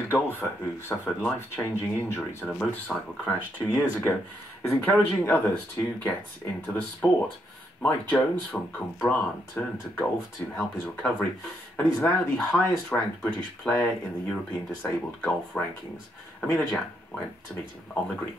talented golfer who suffered life-changing injuries in a motorcycle crash two years ago is encouraging others to get into the sport. Mike Jones from Cwmbran turned to golf to help his recovery, and he's now the highest ranked British player in the European Disabled Golf Rankings. Amina Jan went to meet him on the green.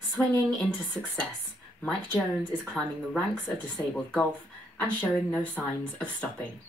Swinging into success, Mike Jones is climbing the ranks of disabled golf and showing no signs of stopping.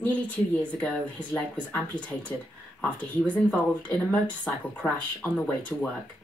Nearly two years ago, his leg was amputated after he was involved in a motorcycle crash on the way to work.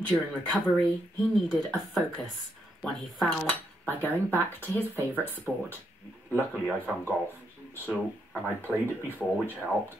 During recovery, he needed a focus one he found by going back to his favourite sport. Luckily, I found golf. So, and I played it before, which helped,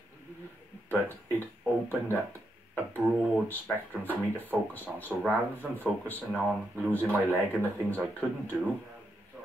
but it opened up a broad spectrum for me to focus on. So rather than focusing on losing my leg and the things I couldn't do,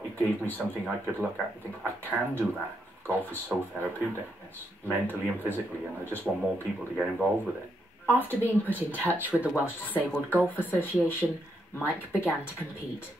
it gave me something I could look at and think, I can do that. Golf is so therapeutic, it's mentally and physically, and I just want more people to get involved with it. After being put in touch with the Welsh Disabled Golf Association, Mike began to compete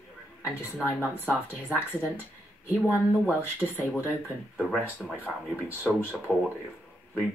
and just nine months after his accident, he won the Welsh Disabled Open. The rest of my family have been so supportive. They,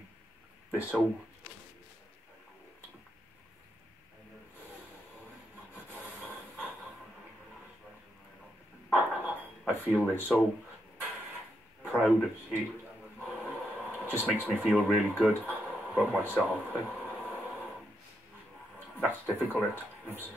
they're so I feel they're so proud of me. It just makes me feel really good about myself. And that's difficult at times.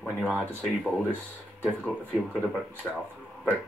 When you are disabled, it's difficult to feel good about yourself, but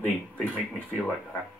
they, they make me feel like that.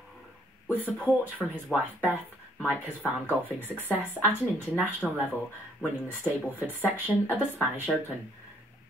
With support from his wife Beth, Mike has found golfing success at an international level, winning the Stableford section of the Spanish Open.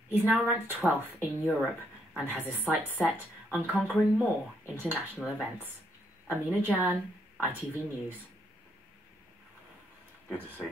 He's now ranked 12th in Europe and has his sights set on conquering more international events. Amina Jan, ITV News. Good to see.